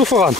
Zu voran.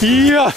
Ja.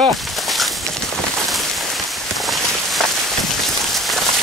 Ja.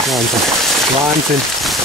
Wahnsinn. Wahnsinn.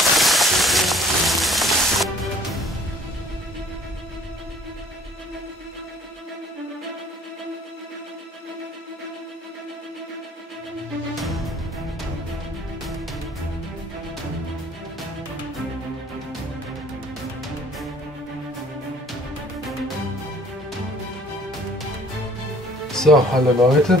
So, hallo Leute.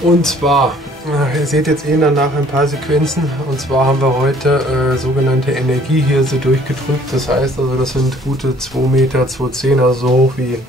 Und zwar, äh, ihr seht jetzt eh nach ein paar Sequenzen. Und zwar haben wir heute äh, sogenannte Energiehirse durchgedrückt. Das heißt also, das sind gute 2 Meter, 2,10 also so hoch wie,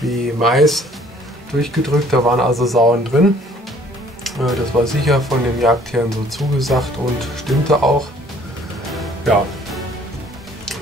wie Mais durchgedrückt. Da waren also Sauen drin. Äh, das war sicher von den Jagdtieren so zugesagt und stimmte auch. Ja,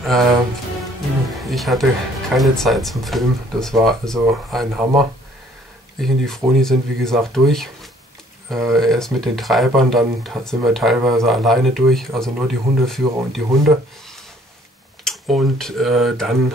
äh, ich hatte keine Zeit zum Filmen. Das war also ein Hammer. Ich und die Froni sind wie gesagt durch. Äh, erst mit den Treibern, dann sind wir teilweise alleine durch, also nur die Hundeführer und die Hunde. Und äh, dann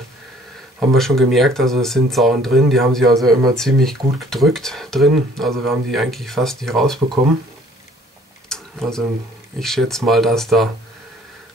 haben wir schon gemerkt, also es sind Sauen drin, die haben sich also immer ziemlich gut gedrückt drin. Also wir haben die eigentlich fast nicht rausbekommen. Also ich schätze mal, dass da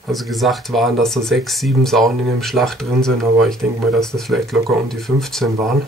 also gesagt waren, dass da sechs, sieben Sauen in dem Schlag drin sind, aber ich denke mal, dass das vielleicht locker um die 15 waren.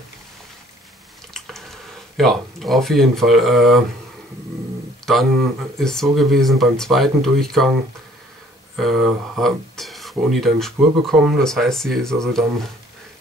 Ja, auf jeden Fall. Äh, dann ist so gewesen, beim zweiten Durchgang äh, hat Froni dann Spur bekommen. Das heißt, sie ist also dann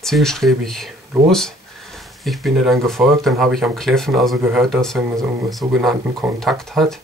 zielstrebig los. Ich bin ihr dann gefolgt, dann habe ich am Kläffen also gehört, dass er einen sogenannten Kontakt hat.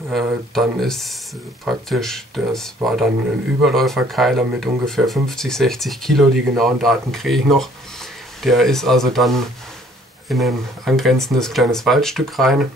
Äh, dann ist praktisch, das war dann ein Überläuferkeiler mit ungefähr 50, 60 Kilo, die genauen Daten kriege ich noch. Der ist also dann in ein angrenzendes kleines Waldstück rein,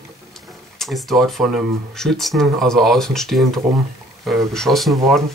ist dort von einem Schützen, also außenstehend rum, äh, beschossen worden,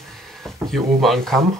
hier oben am Kamm.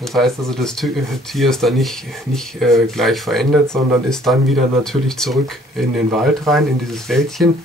Das heißt also, das Tier ist dann nicht, nicht äh, gleich verändert, sondern ist dann wieder natürlich zurück in den Wald rein, in dieses Wäldchen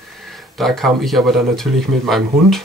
da kam ich aber dann natürlich mit meinem Hund,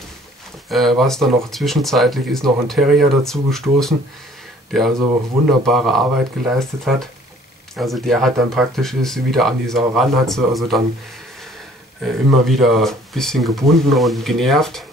äh, was dann noch zwischenzeitlich ist, noch ein Terrier dazu gestoßen, der also wunderbare Arbeit geleistet hat. Also der hat dann praktisch ist wieder an die Sau ran, hat sie also dann äh, immer wieder ein bisschen gebunden und genervt.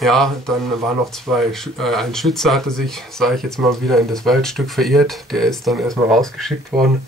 Ja, dann waren noch zwei, äh, ein Schütze hatte sich, sage ich jetzt mal, wieder in das Waldstück verirrt. Der ist dann erstmal rausgeschickt worden.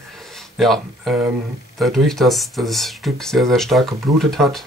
Ja, ähm, dadurch, dass das Stück sehr, sehr stark geblutet hat,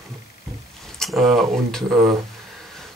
äh, und äh,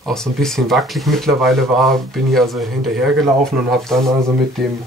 auch so ein bisschen wackelig mittlerweile war, bin ich also hinterhergelaufen und habe dann also mit dem,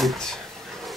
mit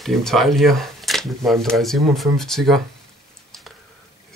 dem Teil hier, mit meinem 357er,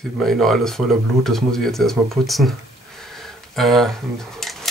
sieht man eh noch alles voller Blut, das muss ich jetzt erstmal putzen, äh,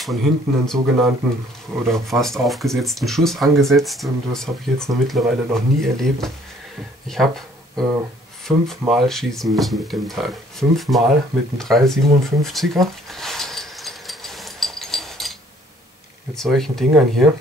von hinten einen sogenannten oder fast aufgesetzten Schuss angesetzt und das habe ich jetzt noch mittlerweile noch nie erlebt. Ich habe äh, fünfmal schießen müssen mit dem Teil. Fünfmal mit einem 357er. Mit solchen Dingern hier.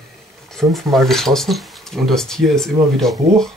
Fünfmal geschossen und das Tier ist immer wieder hoch.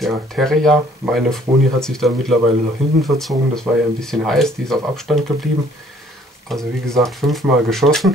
Der Terrier, meine Froni hat sich dann mittlerweile nach hinten verzogen. Das war ja ein bisschen heiß, die ist auf Abstand geblieben. Also wie gesagt, fünfmal geschossen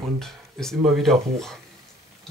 und ist immer wieder hoch.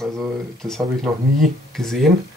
Also das habe ich noch nie gesehen.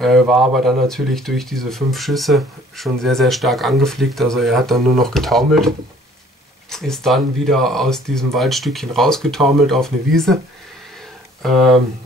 Äh, war aber dann natürlich durch diese fünf Schüsse schon sehr, sehr stark angeflickt. Also er hat dann nur noch getaumelt, ist dann wieder aus diesem Waldstückchen rausgetaumelt auf eine Wiese. Ähm,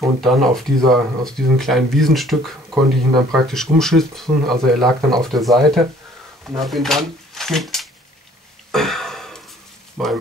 und dann auf dieser, aus diesem kleinen Wiesenstück konnte ich ihn dann praktisch umschützen. Also er lag dann auf der Seite und habe ihn dann mit meinem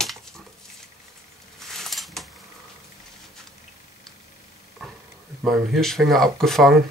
mit meinem Hirschfänger abgefangen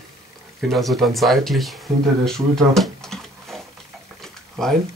bin also dann seitlich hinter der Schulter rein,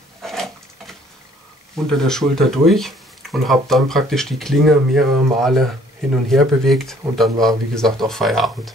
unter der Schulter durch und habe dann praktisch die Klinge mehrere Male hin und her bewegt und dann war wie gesagt auch Feierabend.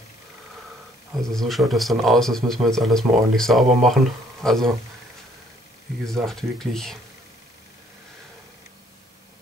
Also so schaut das dann aus, das müssen wir jetzt alles mal ordentlich sauber machen. Also wie gesagt wirklich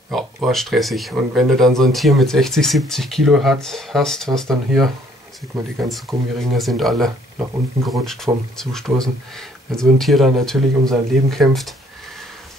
ja, war stressig. Und wenn du dann so ein Tier mit 60, 70 Kilo hat, hast, was dann hier, sieht man, die ganzen Gummiringe sind alle nach unten gerutscht vom Zustoßen. Wenn so ein Tier dann natürlich um sein Leben kämpft,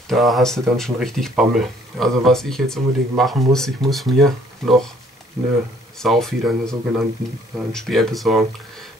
da hast du dann schon richtig Bammel. Also was ich jetzt unbedingt machen muss, ich muss mir noch eine Saufeder, eine sogenannten einen Speer besorgen,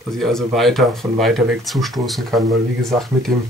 dass ich also weiter von weiter weg zustoßen kann, weil wie gesagt mit dem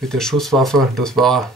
mit der Schusswaffe, das war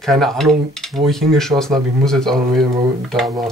keine Ahnung, wo ich hingeschossen habe. Ich muss jetzt auch noch da mal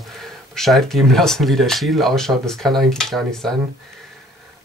Bescheid geben lassen, wie der Schädel ausschaut. Das kann eigentlich gar nicht sein.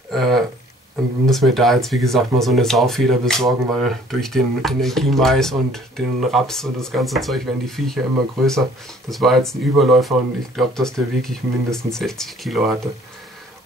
Äh, und muss mir da jetzt, wie gesagt, mal so eine Saufeder besorgen, weil durch den Energiemais und den Raps und das ganze Zeug werden die Viecher immer größer. Das war jetzt ein Überläufer und ich glaube, dass der wirklich mindestens 60 Kilo hatte.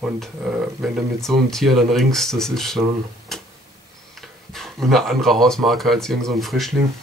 Und äh, wenn du mit so einem Tier dann ringst, das ist schon eine andere Hausmarke als irgend so ein Frischling.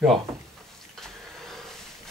Ja,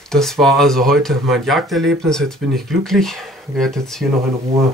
das war also heute mein Jagderlebnis. Jetzt bin ich glücklich. Ich werde jetzt hier noch in Ruhe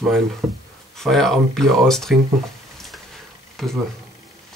mein Feierabendbier austrinken. Ein bisschen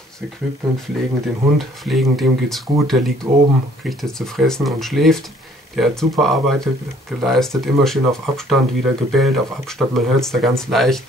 das Equipment pflegen, den Hund pflegen, dem geht's gut. Der liegt oben, kriegt jetzt zu fressen und schläft. Der hat super Arbeit geleistet, immer schön auf Abstand, wieder gebellt auf Abstand. Man hört es da ganz leicht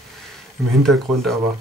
im Hintergrund, aber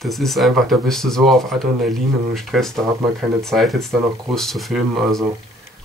das ist einfach, da bist du so auf Adrenalin und Stress, da hat man keine Zeit, jetzt da noch groß zu filmen. Also,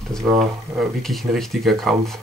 das war äh, wirklich ein richtiger Kampf.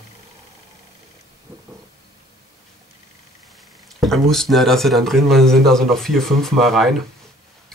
Wir wussten ja, dass sie dann drin waren, sind also noch vier, fünf Mal rein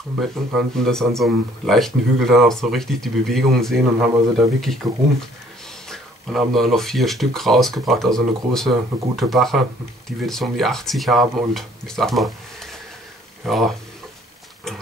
und konnten das an so einem leichten Hügel dann auch so richtig die Bewegungen sehen und haben also da wirklich gerummt und haben da noch vier Stück rausgebracht, also eine große, eine gute Bache, die wir so um die 80 haben und ich sag mal, ja,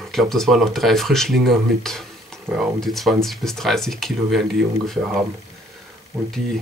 ich glaube, das waren noch drei Frischlinge mit ja, um die 20 bis 30 Kilo werden die ungefähr haben. Und die,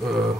äh,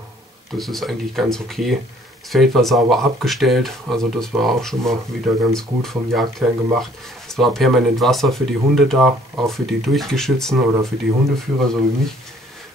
das ist eigentlich ganz okay. Das Feld war sauber abgestellt, also das war auch schon mal wieder ganz gut vom Jagdherrn gemacht. Es war permanent Wasser für die Hunde da, auch für die Durchgeschützen oder für die Hundeführer, so wie mich.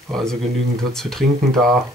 War also genügend zu trinken da,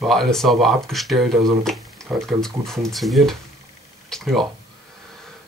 war alles sauber abgestellt, also hat ganz gut funktioniert. Ja,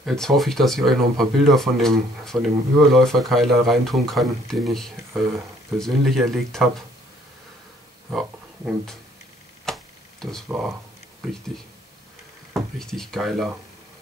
jetzt hoffe ich, dass ich euch noch ein paar Bilder von dem, von dem Überläuferkeiler reintun kann, den ich äh, persönlich erlegt habe. Ja, und das war richtig, richtig geiler,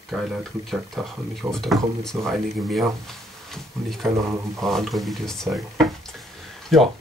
geiler Drückjagdtag und ich hoffe, da kommen jetzt noch einige mehr und ich kann auch noch ein paar andere Videos zeigen. Ja,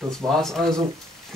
das war's also.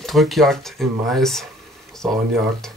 Drückjagd im Mais, Sauenjagd.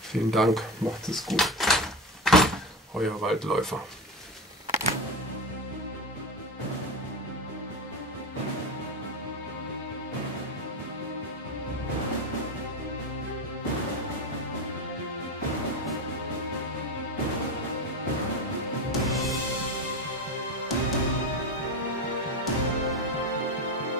Vielen Dank, macht es gut. Euer Waldläufer.